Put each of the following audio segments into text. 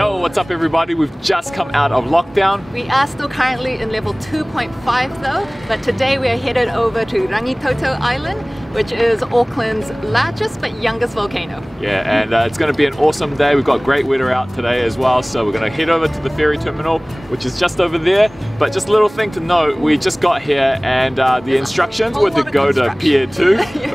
Yo, what's up everybody? We've just come out of lockdown. We are still currently in level 2.5 though, but today we are headed over to Rangitoto Island, which is Auckland's largest but youngest volcano. Yeah, and uh, it's going to be an awesome day. We've got great weather out today as well, so we're going to head over to the ferry terminal, which is just over there. But just a little thing to note, we just got here and uh, the instructions were to go to Pier 2. yeah.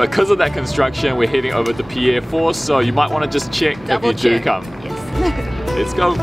Because of that construction, we're heading over to Pier 4, so you might want to just check Double if you check. do come. Yes. Let's go.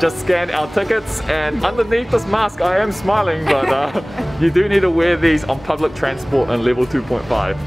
Just scanned our tickets and underneath this mask I am smiling but uh, you do need to wear these on public transport in level 2.5.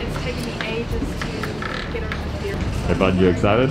It's taking me ages to get over here. Hey bud, you excited?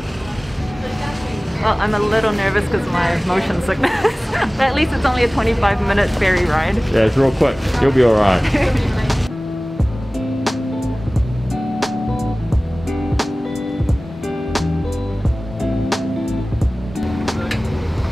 Well, I'm a little nervous because of my motion sickness. but at least it's only a 25 minute ferry ride. Yeah, it's real quick. You'll be alright.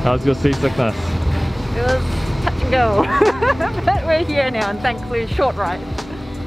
How's your seasickness? It was touch and go. but we're here now and thankfully short ride.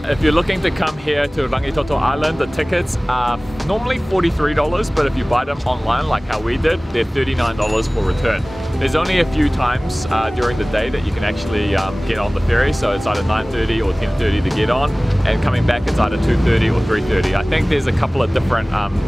If you're looking to come here to Rangitoto Island, the tickets are normally $43, but if you buy them online like how we did, they're $39 for return. There's only a few times uh, during the day that you can actually um, get on the ferry, so it's either 9.30 or 10.30 to get on, and coming back it's either 2.30 or 3.30. I think there's a couple of different um,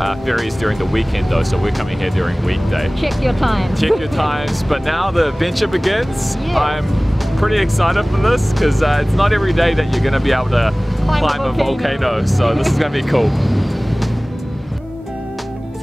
uh, ferries during the weekend though, so we're coming here during weekday. Check your times. Check your times. but now the adventure begins. Yeah. I'm pretty excited for this because uh, it's not every day that you're going to be able to climb, climb a, volcano. a volcano, so this is going to be cool.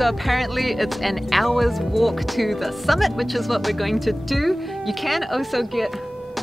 So apparently it's an hour's walk to the summit, which is what we're going to do. You can also get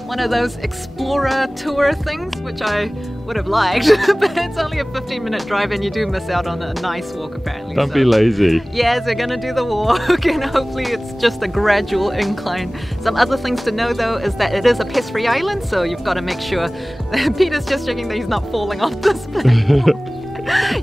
one of those explorer tour things, which I would have liked, but it's only a 15 minute drive and you do miss out on a nice walk apparently. Don't so. be lazy. Yes, we're gonna do the walk and hopefully it's just a gradual incline. Some other things to know though is that it is a pest-free island, so you've got to make sure Peter's just checking that he's not falling off this platform.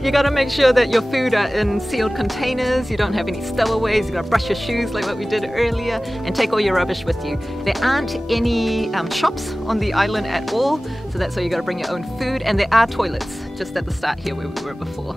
You gotta make sure that your food are in sealed containers, you don't have any stowaways, you gotta brush your shoes like what we did earlier, and take all your rubbish with you. There aren't any um, shops on the island at all, so that's why you gotta bring your own food, and there are toilets just at the start here where we were before.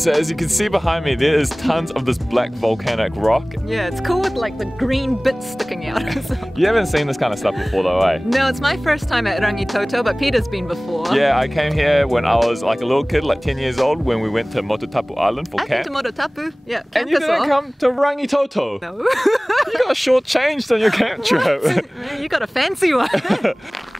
So as you can see behind me, there is tons of this black volcanic rock. Yeah, it's cool with like the green bits sticking out. you haven't seen this kind of stuff before though, eh? No, it's my first time at Rangitoto, but Peter's been before. Yeah, I came here when I was like a little kid, like 10 years old, when we went to Motutapu Island for I camp. to Motutapu, yeah. And you didn't come to Rangitoto? No. you got shortchanged on your camp trip. you got a fancy one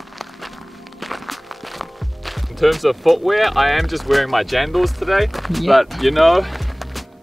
terms of footwear, I am just wearing my jandals today. Yep. But you know,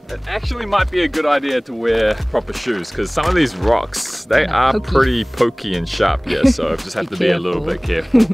it actually might be a good idea to wear proper shoes because some of these rocks, they yeah, are pokey. pretty pokey and sharp, yeah, so I just have to be a little bit careful.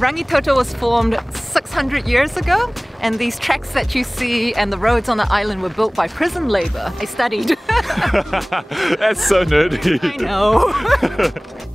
Rangitoto was formed 600 years ago and these tracks that you see and the roads on the island were built by prison labor. I studied. That's so nerdy. I know.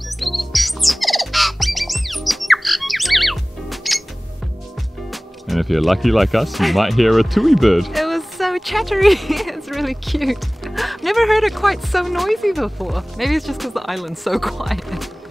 If you're lucky like us, you might hear a tui bird. It was so chattery. it's really cute. Never heard it quite so noisy before. Maybe it's just because the island's so quiet.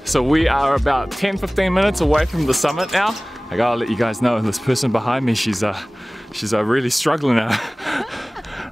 So we are about 10-15 minutes away from the summit now. I gotta let you guys know, this person behind me, she's uh, she's uh, really struggling now.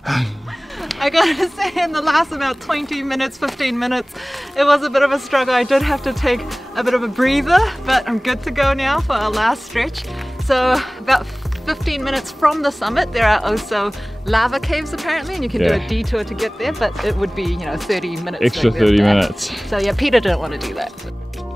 I gotta say in the last about 20 minutes, 15 minutes, it was a bit of a struggle. I did have to take a bit of a breather, but I'm good to go now for our last stretch. So about 15 minutes from the summit. There are also lava caves apparently and you can yeah. do a detour to get there but it would be you know 30 minutes. Extra 30 minutes. So yeah Peter didn't want to do that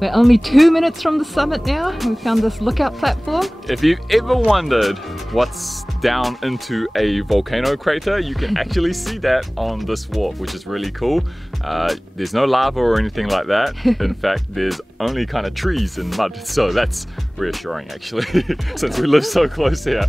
we're only two minutes from the summit now. We found this lookout platform. If you've ever wondered what's down into a volcano crater, you can actually see that on this walk, which is really cool. Uh, there's no lava or anything like that. In fact, there's only kind of trees and mud. So that's reassuring actually, since we live so close here.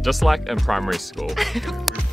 Just like in primary school,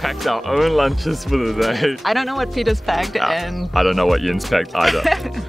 packed our own lunches for the day. I don't know what Peter's packed uh, and... I don't know what Yen's packed either.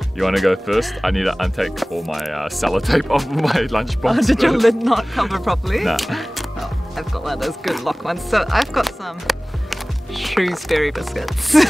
you want to go first? I need to untake all my uh, sellotape off my lunchbox Oh, did first. your lid not cover properly? Nah. Oh, I've got one of those good lock ones. So I've got some Shrewsbury biscuits.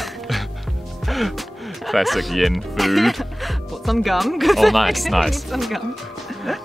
Classic Yen food. Bought some gum. Oh, nice, nice. Some gum.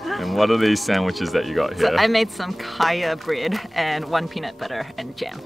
And what are these sandwiches that you got here? So here? I made some kaya bread and one peanut butter and jam.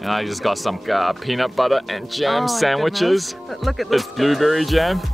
And I just got some uh, peanut butter and jam Oh sandwiches. Look at this. It's blueberry jam. Hey,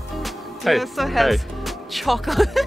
Hey, it also hey. has chocolate.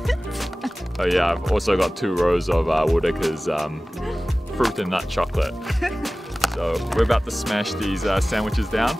Oh yeah, I've also got two rows of uh, Whittaker's um, fruit and nut chocolate. so we're about to smash these uh, sandwiches down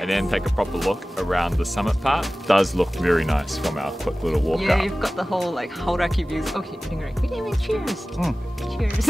and then take a proper look around the summit part. Does look very nice from our quick little walk yeah, out. you've got the whole like Hauraki views. Okay, great. Anyway, cheers. Mm. Cheers.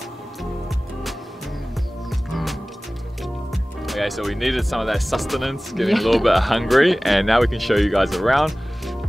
Okay, so we needed some of that sustenance, getting a little bit hungry, and now we can show you guys around.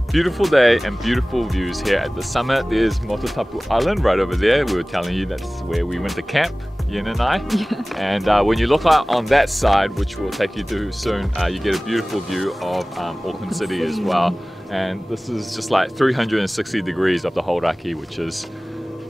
Beautiful day and beautiful views here at the summit. There's Motutapu Island right over there. We were telling you that's where we went to camp, Yen and I. And uh, when you look out on that side, which we'll take you to soon, uh, you get a beautiful view of um, Auckland City as well. And this is just like 360 degrees of the Hauraki, which is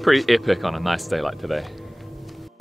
pretty epic on a nice day like today.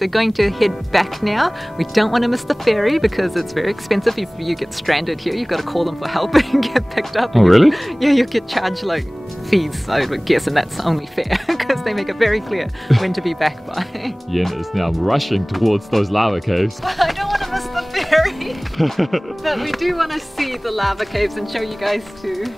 They're going to head back now. We don't want to miss the ferry because it's very expensive. If you get stranded here, you've got to call them for help and get picked up. Oh, really? Yeah, you get charged like fees, I would guess, and that's only fair because they make it very clear when to be back by. Yen is now rushing towards those lava caves. I don't want to miss the ferry, but we do want to see the lava caves and show you guys too.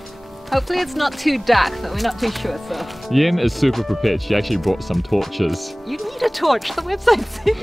Hopefully it's not too dark, but we're not too sure, so. Yen is super prepared. She actually brought some torches. You need a torch, the website says.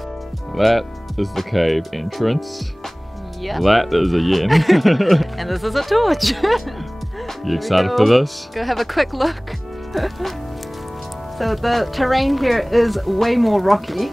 That is the cave entrance. yeah. That is a yin. And this is a torch. you excited go. for this? Go have a quick look. so the terrain here is way more rocky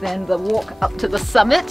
than the walk up to the summit.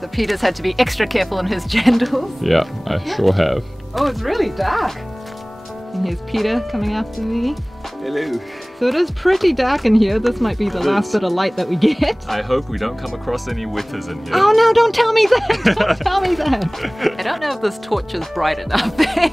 So Peter's had to be extra careful in his jandals. Yeah, I sure have. Oh, it's really dark. And here's Peter coming after me. Hello. So it is pretty dark in here. This might be the It last is. bit of light that we get. I hope we don't come across any wetas in here. Oh no, don't tell me that! Don't tell me that! I don't know if this torch is bright enough. I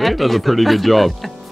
think it does a pretty good job.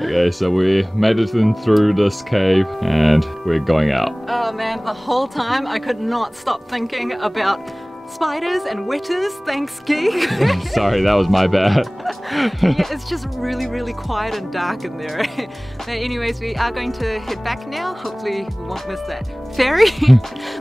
Okay, so we made it in through this cave and we're going out. Oh man, the whole time I could not stop thinking about spiders and wetas. Thanks, Geek. Sorry, that was my bad. yeah, it's just really, really quiet and dark in there. but anyways, we are going to head back now. Hopefully we won't miss that ferry.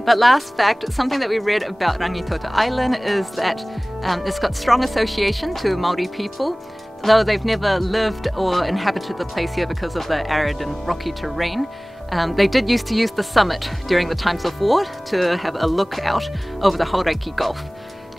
but last fact, something that we read about Rangitoto Island is that um, it's got strong association to Maori people. Though they've never lived or inhabited the place here because of the arid and rocky terrain, um, they did used to use the summit during the times of war to have a look out over the Hauraki Gulf.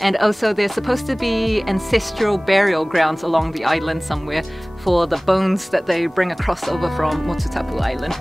And also, there's supposed to be ancestral burial grounds along the island somewhere for the bones that they bring across over from Motutapu Island.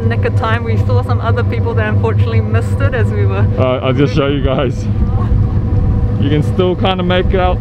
The nick of time. We saw some other people that unfortunately missed it as we were. Uh, I'll just show you guys. You can still kind of make out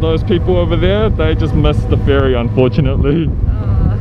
those people over there. They just missed the ferry, unfortunately. Uh,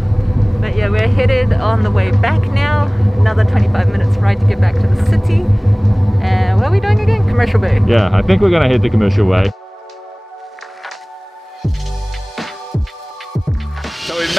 but yeah, we're headed on the way back now. Another 25 minutes ride to get back to the city. And what are we doing again? Commercial Bay. Yeah, I think we're gonna hit the commercial way.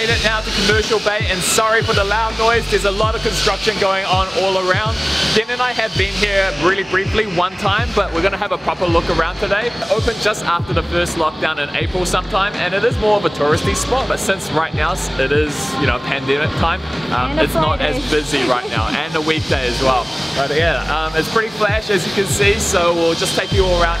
Made it now to Commercial Bay and sorry for the loud noise, there's a lot of construction going on all around. Yen and I have been here really briefly one time, but we're gonna have a proper look around today. It opened just after the first lockdown in April sometime and it is more of a touristy spot, but since right now it is, you know, pandemic time, um, it's not as busy right now and a weekday as well. But yeah, um, it's pretty flash as you can see, so we'll just take you all around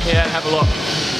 here and have a look.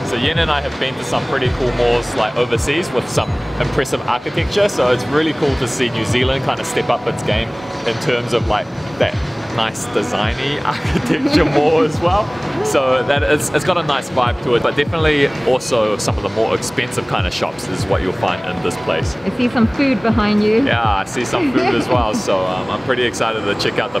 Yen and I have been to some pretty cool malls like overseas with some impressive architecture. So it's really cool to see New Zealand kind of step up its game in terms of like that nice designy architecture more as well. So that is, it's got a nice vibe to it, but definitely also some of the more expensive kind of shops is what you'll find in this place. I see some food behind you. Yeah, I see some food as well. So um, I'm pretty excited to check out the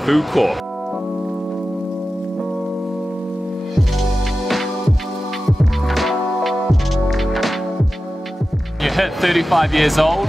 food court. Hit 35 years old,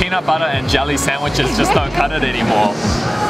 peanut butter and jelly sandwiches just don't cut it anymore.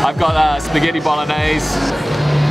I've got uh, spaghetti bolognese,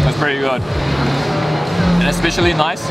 that's pretty good. And especially nice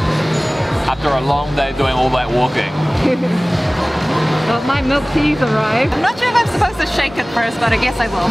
after a long day doing all that walking. Well, my milk tea's arrived. I'm not sure if I'm supposed to shake it first, but I guess I will.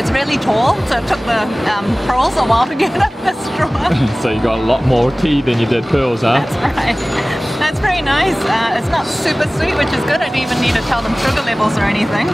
It's really tall, so it took the um, pearls a while to get up the straw. so you got a lot more tea than you did pearls, huh? That's right. That's very nice. Uh, it's not super sweet, which is good. I don't even need to tell them sugar levels or anything.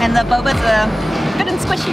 And the boba's are good and squishy.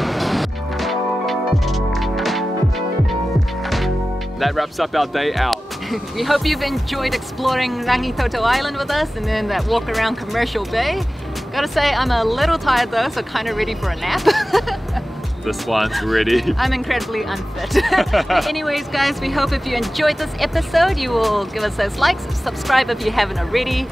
That wraps up our day out. we hope you've enjoyed exploring Rangitoto Island with us and then that walk around Commercial Bay. Gotta say, I'm a little tired though, so kind of ready for a nap. this one's ready. I'm incredibly unfit. anyways, guys, we hope if you enjoyed this episode, you will give us those likes, subscribe if you haven't already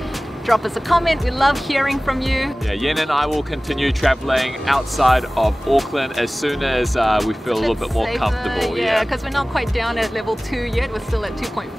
drop us a comment. We love hearing from you. Yeah, Yen and I will continue traveling outside of Auckland as soon as uh, we feel a, little bit more safer, comfortable. Yeah, because yeah. we're not quite down at level 2 yet. We're still at 2.5.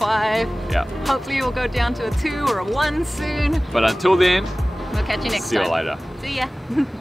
Yeah. Hopefully we'll go down to a 2 or a 1 soon. But until then, we'll catch you next see time. See you later. See ya.